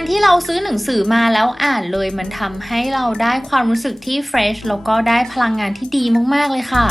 การที่เราซื้อหนังสือมาแล้วอ่านเลยมันทำให้เราได้ความรู้สึกที่เฟรชแล้วก็ได้พลังงานที่ดีมาก ๆ เลยค่ะ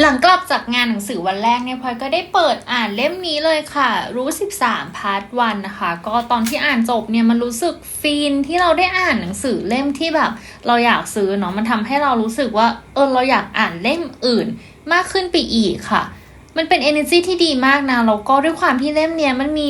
หลังกลับจากงานหนังสือวันแรกเนี่ยพลอยก็ได้เปิดอ่านเล่มนี้เลยค่ะ รู้ 13 พาร์ทวันนะคะ ก็ตอนที่อ่านจบเนี่ยมันรู้สึกฟินที่เราได้อ่านหนังสือเล่มที่แบบ เราอยากซื้อเนาะมันทำให้เรารู้สึกว่าเออเราอยากอ่านเล่มอื่น มากขึ้นไปอีกค่ะ มันเป็น energy ที่ดีมากนะแล้วก็ด้วยความที่เล่มเนี้ยมันมี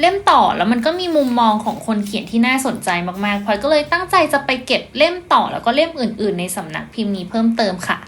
เล่มต่อแล้วมันก็มีมุมมองของคนเขียนที่น่าสนใจมากๆพลอยก็เลยตั้งใจจะไปเก็บเล่มต่อแล้วก็เล่มอื่น ๆ ในสำนักพิมพ์นี้เพิ่มเติมค่ะ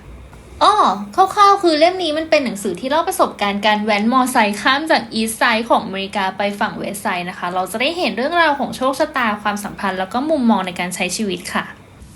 อ้อคร่าวๆคือเล่มนี้มันเป็นหนังสือที่เล่าประสบการณ์การแว้นมอไซค์ข้ามจากอีสไซด์ของอเมริกาไปฝั่งเวสไซด์นะคะ เราจะได้เห็นเรื่องราวของโชคชะตาความสัมพันธ์แล้วก็มุมมองในการใช้ชีวิตค่ะ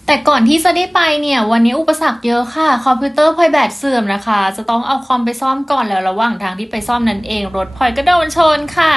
แต่ก่อนที่จะได้ไปเนี่ย วันนี้อุปสรรคเยอะค่ะ คอมพิวเตอร์พลอยแบตเสื่อมนะคะ จะต้องเอาคอมไปซ่อมก่อนแล้วระหว่างทางที่ไปซ่อมนั่นเอง รถพลอยก็โดนชนค่ะ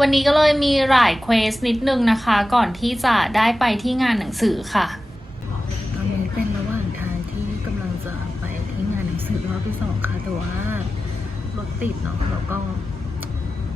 วันนี้ก็เลยมีหลายเควสนิดนึงนะคะ ก่อนที่จะได้ไปที่งานหนังสือค่ะ ตอนนี้เป็นระหว่างทางที่กำลังจะไป สือรอบที่สองค่ะแต่ว่ารถติดเนาะแล้วก็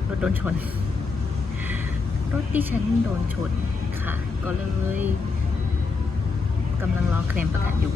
รถโดนชน รถที่ฉันโดนชนค่ะ ก็เลยกำลังรอเคลมประกันอยู่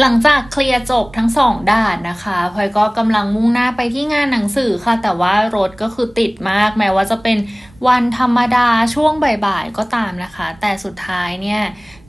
หลังจากเคลียร์จบทั้งสองด่านนะคะพลอยก็กำลังมุ่งหน้าไปที่งานหนังสือค่ะ แต่ว่ารถก็คือติดมากแม้ว่าจะเป็นวันธรรมดาช่วงบ่ายๆก็ตามนะคะ แต่สุดท้ายเนี่ย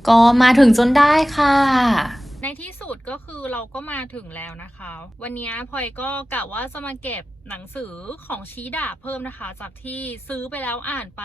ก็มาถึงจนได้ค่ะ ในที่สุดก็คือเราก็มาถึงแล้วนะคะ วันนี้พลอยก็กะว่าจะมาเก็บหนังสือของชี้ดาบเพิ่มนะคะ จากที่ซื้อไปแล้วอ่านไป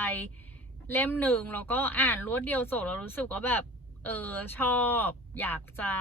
เล่มหนึ่งแล้วก็อ่านรวดเดียวจบแล้วรู้สึกว่าแบบเออชอบ อยากจะ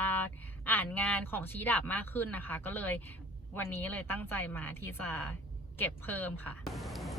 อ่านงานของชี้ดาบมากขึ้นนะคะ ก็เลยวันนี้เลยตั้งใจมาที่จะ เก็บเพิ่มค่ะ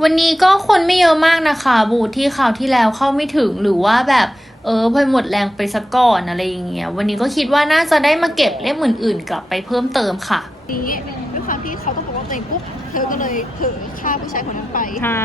วันนี้ก็คนไม่เยอะมากนะคะ บูธที่คราวที่แล้วเข้าไม่ถึงหรือว่าแบบเออพลอยหมดแรงไปสักก่อนอะไรอย่างเงี้ยวันนี้ก็คิดว่าน่าจะได้มาเก็บเล่มอื่นๆกลับไปเพิ่มเติมค่ะนี้ด้วยความที่เขาต้องบอกว่าตัวเองปุ๊บเธอก็เลยเผลอฆ่าผู้ชายคนนั้นไปฮะ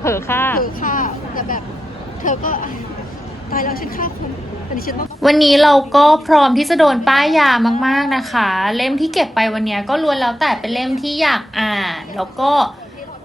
เผลอค่ะเผลอฆ่าแต่แบบ เธอก็อะตายแล้วฉันฆ่าคนแต่ดิฉันต้อง วันนี้เราก็พร้อมที่จะโดนป้ายยามากๆนะคะ เล่มที่เก็บไปวันนี้ก็ล้วนแล้วแต่เป็นเล่มที่อยากอ่าน แล้วก็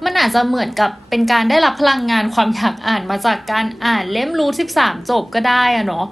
มันอาจจะเหมือนกับเป็นการได้รับพลังงานความอยากอ่านมาจากการอ่านเล่มรูท13 จบก็ได้อะเนาะ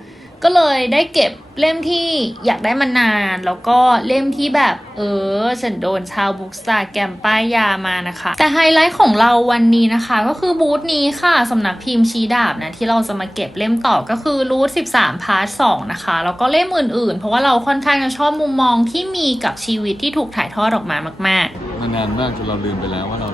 ก็เลยได้เก็บเล่มที่อยากได้มานาน แล้วก็เล่มที่แบบเออฉันโดนชาวบุ๊กสตาร์แกรมป้ายยามานะคะ แต่ไฮไลท์ของเราวันนี้นะคะ ก็คือบูธนี้ค่ะสำนักพิมพ์ชีดาบนะ ที่เราจะมาเก็บเล่มต่อก็คือรูท13 พาร์ท 2 นะคะ แล้วก็เล่มอื่นๆ เพราะว่าเราค่อนข้างจะชอบมุมมองที่มีกับชีวิตที่ถูกถ่ายทอดออกมามาก ๆ มานานมากจนเราลืมไปแล้วว่าเรา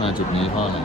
มาจุดนี้เพราะอะไร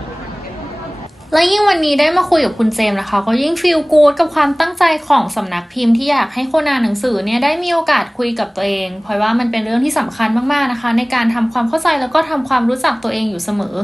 และยิ่งวันนี้ได้มาคุยกับคุณเจมส์นะคะ ก็ยิ่งฟีลกูดกับความตั้งใจของสำนักพิมพ์ที่อยากให้คนอ่านหนังสือเนี่ยได้มีโอกาสคุยกับตัวเองเพราะว่ามันเป็นเรื่องที่สำคัญมากๆนะคะ ในการทำความเข้าใจแล้วก็ทำความรู้จักตัวเองอยู่เสมอ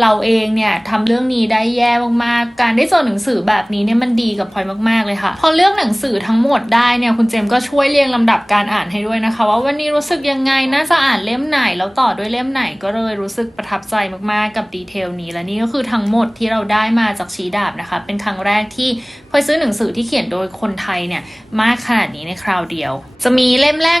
เราเองเนี่ยทำเรื่องนี้ได้แย่มากๆ การได้เจอหนังสือแบบนี้เนี่ยมันดีกับพลอยมากๆเลยค่ะ พอเลือกหนังสือทั้งหมดได้เนี่ยคุณเจมก็ช่วยเรียงลำดับการอ่านให้ด้วยนะคะ ว่าวันนี้รู้สึกยังไงน่าจะอ่านเล่มไหนแล้วต่อด้วยเล่มไหนก็เลยรู้สึกประทับใจมากๆกับดีเทลนี้ และนี่ก็คือทั้งหมดที่เราได้มาจากชีดาบนะคะ เป็นครั้งแรกที่พลอยซื้อหนังสือที่เขียนโดยคนไทยเนี่ยมากขนาดนี้ในคราวเดียว จะมีเล่มแรก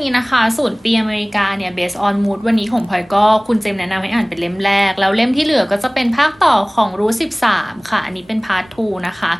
นี้นะคะศูนย์ปีอเมริกาเนี่ย based on mood วันนี้ของพลอยก็คุณเจมแนะนำให้อ่านเป็นเล่มแรกแล้วเล่มที่เหลือก็จะเป็นภาคต่อของรู้13 ค่ะ อันนี้เป็นพาร์ท 2 นะคะ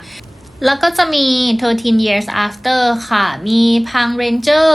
แล้วก็จะมี 13 years after ค่ะ มีพัง ranger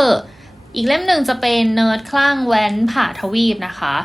อีกเล่มหนึ่งจะเป็นเนิร์ดคลั่งแว้นผ่าทวีปนะคะ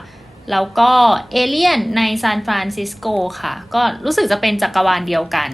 แล้วก็เอเลียนในซานฟรานซิสโกค่ะ ก็รู้สึกจะเป็นจักรวาลเดียวกัน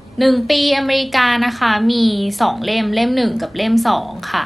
1 ปีอเมริกานะคะ มี 2 เล่ม เล่ม 1 กับเล่ม 2 ค่ะ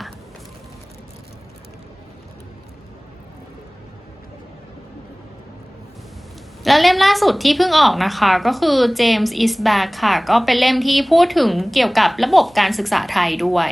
แล้วเล่มล่าสุดที่เพิ่งออกนะคะก็คือ James is back ค่ะ ก็เป็นเล่มที่พูดถึงเกี่ยวกับระบบการศึกษาไทยด้วย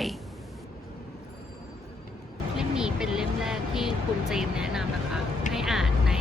เล่มนี้เป็นเล่มแรกที่คุณเจมส์แนะนำนะคะ ให้อ่านใน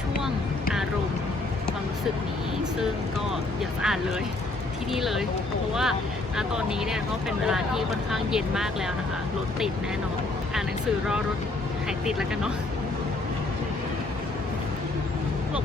ช่วงอารมณ์ความรู้สึกนี้ ซึ่งก็อยากอ่านเลยที่นี่เลย เพราะว่าณตอนนี้เนี่ยก็เป็นเวลาที่ค่อนข้างเย็นมากแล้วนะคะรถติดแน่นอน อ่านหนังสือรอรถหายติดแล้วกันเนาะ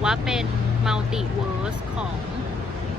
ว่าเป็นมัลติเวิร์สของ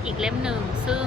อีกเล่มหนึ่ง ซึ่ง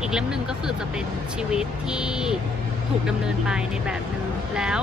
อีกเล่มหนึ่งก็คือจะเป็นชีวิตที่ถูกดำเนินไปในแบบหนึ่งแล้ว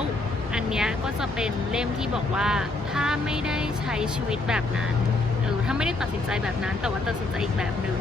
อันเนี้ยก็จะเป็นเล่มที่บอกว่าถ้าไม่ได้ใช้ชีวิตแบบนั้นเออถ้าไม่ได้ตัดสินใจแบบนั้น แต่ว่าตัดสินใจอีกแบบหนึ่ง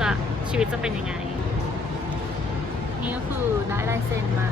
จะชีวิตจะเป็นยังไง นี่ก็คือได้ลายเซ็นมา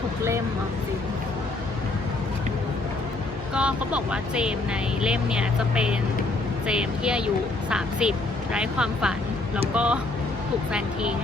ทุกเล่มเอาจริง ก็เขาบอกว่าเจมในเล่มเนี่ยจะเป็นเจมที่อายุ 30 ไร้ความฝัน แล้วก็ถูกแฟนทิ้ง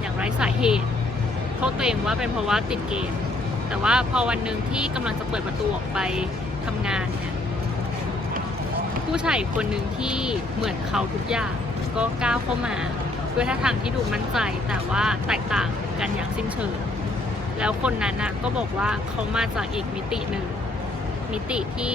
อย่างไร้สาเหตุโทษตัวเองว่าเป็นเพราะว่าติดเกม แต่ว่าพอวันหนึ่งที่กำลังจะเปิดประตูออกไปทำงานเนี่ยผู้ชายอีกคนหนึ่งที่เหมือนเขาทุกอย่างก็ก้าวเข้ามาด้วยท่าทางที่ดูมั่นใจแต่ว่าแตกต่างกันอย่างสิ้นเชิง แล้วคนนั้นน่ะก็บอกว่าเขามาจากอีกมิติหนึ่ง มิติที่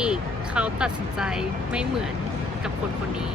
เขาตัดสินใจไม่เหมือนกับคนคนนี้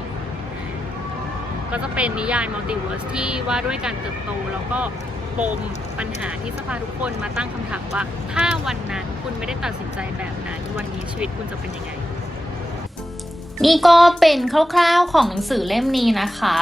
ก็จะเป็นนิยายมัลติเวิร์สที่ว่าด้วยการเติบโตแล้วก็ปมปัญหาที่จะพาทุกคนมาตั้งคำถามว่า ถ้าวันนั้นคุณไม่ได้ตัดสินใจแบบนั้น วันนี้ชีวิตคุณจะเป็นยังไง นี่ก็เป็นคร่าวๆของหนังสือเล่มนี้นะคะ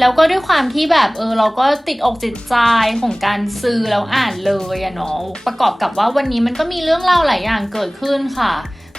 แล้วก็ด้วยความที่แบบเออเราก็ติดอกติดใจของการซื้อแล้วอ่านเลยอะเนาะประกอบกับว่าวันนี้มันก็มีเรื่องเล่าหลายอย่างเกิดขึ้นค่ะ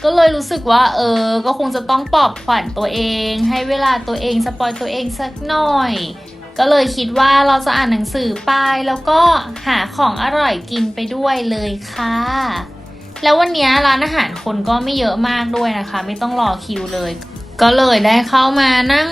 ก็เลยรู้สึกว่าเออก็คงจะต้องปลอบขวัญตัวเอง ให้เวลาตัวเองสปอยตัวเองสักหน่อย ก็เลยคิดว่าเราจะอ่านหนังสือไปแล้วก็หาของอร่อยกินไปด้วยเลยค่ะ แล้ววันนี้ร้านอาหารคนก็ไม่เยอะมากด้วยนะคะ ไม่ต้องรอคิวเลย ก็เลยได้เข้ามานั่ง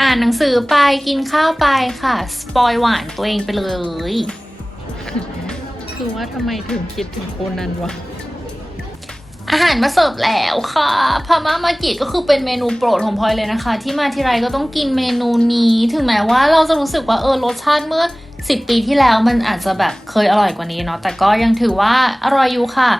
อ่านหนังสือไปกินข้าวไปค่ะ สปอยหวานตัวเองไปเลย คือว่าทำไมถึงคิดถึงโคนันวะ อาหารมาเสิร์ฟแล้วค่ะพาม่ามากิก็คือเป็นเมนูโปรดของพลอยเลยนะคะ ที่มาทีไรก็ต้องกินเมนูนี้ ถึงแม้ว่าเราจะรู้สึกว่าเออรสชาติเมื่อ10ปีที่แล้วมันอาจจะแบบเคยอร่อยกว่านี้เนาะแต่ก็ยังถือว่าอร่อยอยู่ค่ะ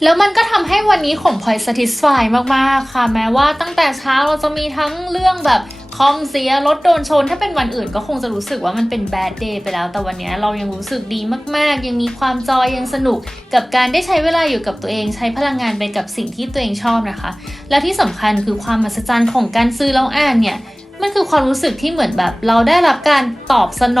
แล้วมันก็ทำให้วันนี้ของพลอย satisfy มากๆ ค่ะ แม้ว่าตั้งแต่เช้าเราจะมีทั้งเรื่องแบบคอมเสียรถโดนชน ถ้าเป็นวันอื่นก็คงจะรู้สึกว่ามันเป็น bad day ไปแล้ว แต่วันนี้เรายังรู้สึกดีมากๆ ยังมีความจอยยังสนุก กับการได้ใช้เวลาอยู่กับตัวเอง ใช้พลังงานไปกับสิ่งที่ตัวเองชอบนะคะ และที่สำคัญคือความมหัศจรรย์ของการซื้อแล้วอ่านเนี่ย มันคือความรู้สึกที่เหมือนแบบ เราได้รับการตอบสน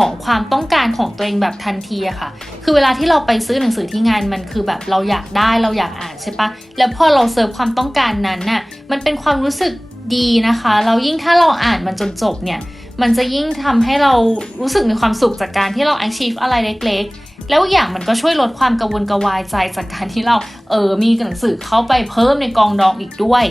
องความต้องการของตัวเองแบบทันทีอะค่ะ คือเวลาที่เราไปซื้อหนังสือที่งานมันคือแบบเราอยากได้เราอยากอ่านใช่ปะแล้วพอเราเซิร์ฟความต้องการนั้นน่ะมันเป็นความรู้สึกดีนะคะ เรายิ่งถ้าเราอ่านมันจนจบเนี่ยมันจะยิ่งทำให้เรารู้สึกมีความสุขจากการที่เรา achieve อะไรเล็กๆ แล้วอย่างมันก็ช่วยลดความกังวลกระวายใจจากการที่เราเออมีหนังสือเข้าไปเพิ่มในกองดองอีกด้วย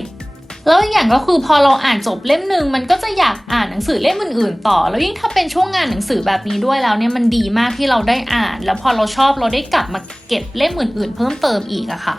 แล้วอีกอย่างก็คือพอเราอ่านจบเล่มหนึ่งมันก็จะอยากอ่านหนังสือเล่มอื่นๆ ต่อ แล้วยิ่งถ้าเป็นช่วงงานหนังสือแบบนี้ด้วยแล้วเนี่ยมันดีมากที่เราได้อ่าน แล้วพอเราชอบเราได้กลับมาเก็บเล่มอื่น ๆ เพิ่มเติมอีกอะค่ะ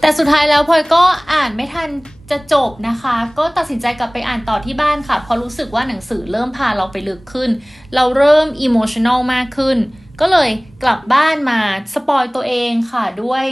แต่สุดท้ายแล้วพลอยก็อ่านไม่ทันจะจบนะคะ ก็ตัดสินใจกลับไปอ่านต่อที่บ้านค่ะเพราะรู้สึกว่าหนังสือเริ่มพาเราไปลึกขึ้น เราเริ่มอิโมชัน a ลมากขึ้น ก็เลยกลับบ้านมาสปอยตัวเองค่ะด้วย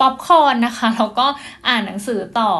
ป๊อปคอร์นนะคะแล้วก็อ่านหนังสือต่อ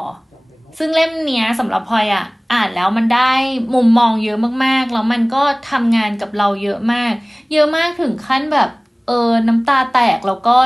ซึ่งเล่มเนี้ยสำหรับพลอยอะอ่านแล้วมันได้มุมมองเยอะมากๆ แล้วมันก็ทำงานกับเราเยอะมาก เยอะมากถึงขั้นแบบเออน้ำตาแตกแล้วก็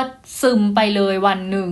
ซึมไปเลยวันหนึ่ง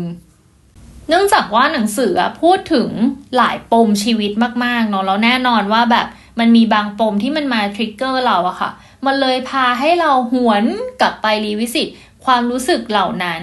เนื่องจากว่าหนังสือพูดถึงหลายปมชีวิตมากๆเนาะแล้วแน่นอนว่าแบบมันมีบางปมที่มันมาทริกเกอร์เราอะค่ะ มันเลยพาให้เราหวนกลับไปรีวิสิตความรู้สึกเหล่านั้น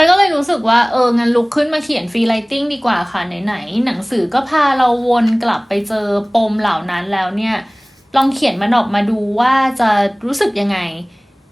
พลอยก็เลยรู้สึกว่าเอองั้นลุกขึ้นมาเขียนฟรีไ i ติ้งดีกว่าค่ะไหนๆหนังสือก็พาเราวนกลับไปเจอปมเหล่านั้นแล้วเนี่ย ลองเขียนมันออกมาดูว่าจะรู้สึกยังไง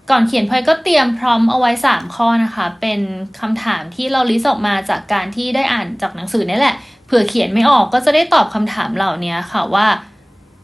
ก่อนเขียนพลอยก็เตรียมพร้อมเอาไว้ 3 ข้อนะคะ เป็นคำถามที่เราลิสต์ออกมาจากการที่ได้อ่านจากหนังสือนี่แหละเผื่อเขียนไม่ออกก็จะได้ตอบคำถามเหล่านี้ค่ะว่า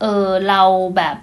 เออเราแบบ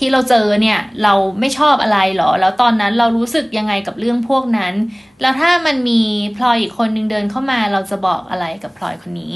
ที่เราเจอเนี่ยเราไม่ชอบอะไรหรอ แล้วตอนนั้นเรารู้สึกยังไงกับเรื่องพวกนั้น แล้วถ้ามันมีพลอยอีกคนนึงเดินเข้ามาเราจะบอกอะไรกับพลอยคนนี้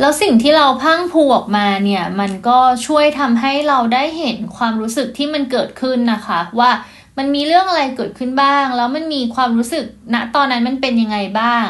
แล้วสิ่งที่เราพังพูออกมาเนี่ยมันก็ช่วยทำให้เราได้เห็นความรู้สึกที่มันเกิดขึ้นนะคะ ว่ามันมีเรื่องอะไรเกิดขึ้นบ้าง แล้วมันมีความรู้สึกณตอนนั้นมันเป็นยังไงบ้าง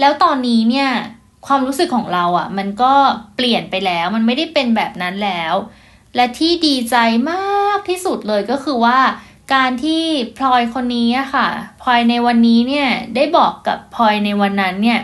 แล้วตอนนี้เนี่ยความรู้สึกของเราอะ่ะ มันก็เปลี่ยนไปแล้ว มันไม่ได้เป็นแบบนั้นแล้ว และที่ดีใจมากที่สุดเลยก็คือว่า การที่พลอยคนนี้ค่ะพลอยในวันนี้เนี่ยได้บอกกับพลอยในวันนั้นเนี่ย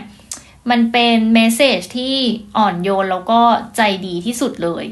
มันเป็นเมสเซจที่อ่อนโยนแล้วก็ใจดีที่สุดเลย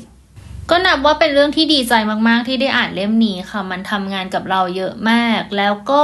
ก็นับว่าเป็นเรื่องที่ดีใจมากๆ ที่ได้อ่านเล่มนี้ค่ะ มันทำงานกับเราเยอะมาก แล้วก็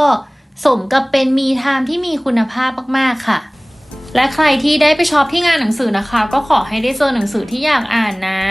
สมกับเป็นมีไทม์ที่มีคุณภาพมากๆค่ะ และใครที่ได้ไปช็อปที่งานหนังสือนะคะ ก็ขอให้ได้เจอหนังสือที่อยากอ่านนะ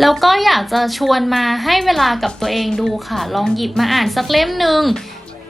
แล้วก็อยากจะชวนมาให้เวลากับตัวเองดูค่ะ ลองหยิบมาอ่านสักเล่มหนึ่ง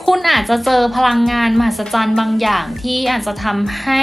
คุณอาจจะเจอพลังงานมหัศจรรย์บางอย่างที่อาจจะทำให้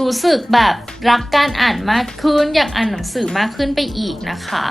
รู้สึกแบบรักการอ่านมากขึ้น อยากอ่านหนังสือมากขึ้นไปอีกนะคะ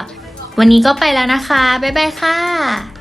วันนี้ก็ไปแล้วนะคะ บ๊ายบายค่ะ